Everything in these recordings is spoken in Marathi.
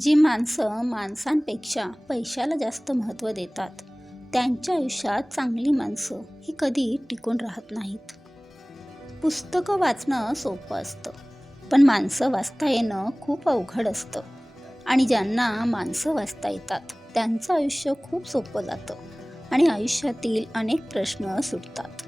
जी माणसं माणसांपेक्षा पैशाला जास्त महत्त्व देतात त्यांच्या आयुष्यात चांगली माणसं ही कधी टिकून राहत नाहीत. पुस्तकं वाचणं सोपं असतं पण माणसं वाचता येणं खूप अवघड असतं आणि ज्यांना माणसं वाचता येतात त्यांचं आयुष्य खूप सोपं जातं आणि आयुष्यातील अनेक प्रश्न सुटतात.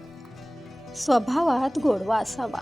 स्वभावात गोडवा असावा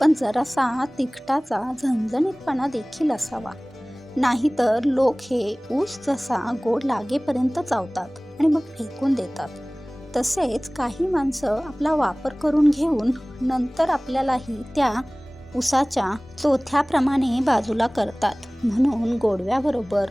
पण जरासा तिखटाचा झणझणीतपणा देखील असावा. नाहीतर लोक हे ऊस जसा गोड लागेपर्यंत चावतात आणि मग फेकून देतात. तसेच काही माणसं आपला वापर करून घेऊन नंतर आपल्यालाही त्या ऊसाच्या चोथ्याप्रमाणे बाजूला करतात. म्हणून गोडव्याबरोबर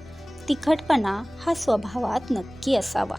तिखटपणा हा स्वभावात नक्की असावा.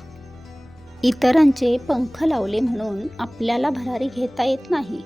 इतरांचे पंख लावले म्हणून आपल्याला भरारी घेता येत नाही.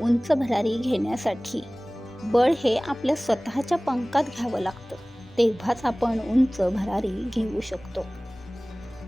उंच भरारी घेण्यासाठी बळ हे आपल्या स्वतःच्या पंखात घ्यावं लागतं. तेव्हाच आपण उंच भरारी घेऊ शकतो.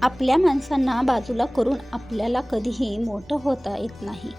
आपल्या माणसांना बाजूला करून आपल्याला कधीही मोठं होता येत नाही.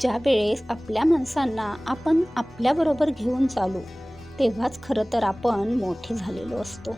ज्या वेळेस आपल्या माणसांना आपण आपल्याबरोबर घेऊन चालू तेव्हाच खरं तर आपण मोठे झालेलो असतो.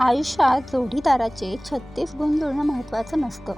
आयुष्यात जोडीदाराचे छत्तीस गुण जुळणं महत्त्वाचं नसतं.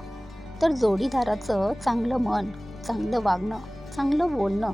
तर जोडीदाराचं चांगलं मन चांगलं वागणं चांगलं बोलणं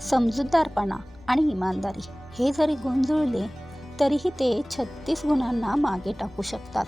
समजूतदारपणा आणि इमानदारी हे जरी गुण जुळले तरीही ते छत्तीस गुणांना मागे टाकू शकतात.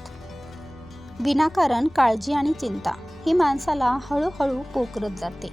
विनाकारण काळजी आणि चिंता ही माणसाला हळूहळू पोकरत जाते.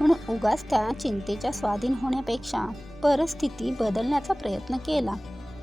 म्हणून उगाच त्या चिंतेच्या स्वाधीन होण्यापेक्षा परिस्थिती बदलण्याचा प्रयत्न केला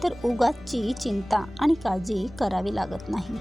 तर उगाचची चिंता आणि काळजी करावी लागत नाही.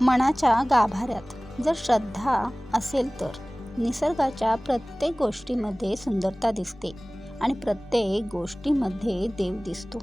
मनाच्या गाभाऱ्यात जर श्रद्धा असेल तर निसर्गाच्या प्रत्येक गोष्टीमध्ये सुंदरता दिसते आणि प्रत्येक गोष्टीमध्ये देव दिसतो.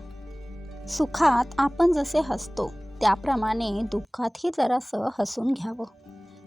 सुखात आपण जसे हसतो त्याप्रमाणे दुःखातही जरासं हसून घ्यावं.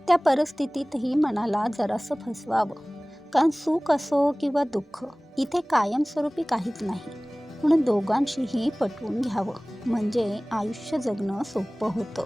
त्या परिस्थितीतही मनाला जरासं फसवावं. कारण सुख असो किंवा दुःख इथे कायमस्वरूपी काहीच नाही. म्हणून दोघांशीही पटवून घ्यावं. म्हणजे आयुष्य जगणं सोपं होतं.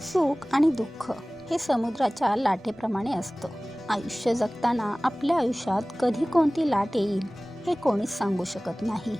सुख आणि दुःख हे समुद्राच्या लाटेप्रमाणे असतं. आयुष्य जगताना आपल्या आयुष्यात कधी कोणती लाट येईल हे कोणीच सांगू शकत नाही.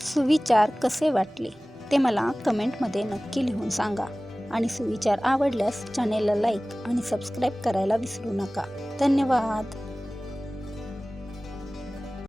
सुविचार कसे वाटले ते मला कमेंटमध्ये नक्की लिहून सांगा. आणि सुविचार आवडल्यास चॅनेलला लाईक आणि सबस्क्राईब करायला विसरू नका. धन्यवाद.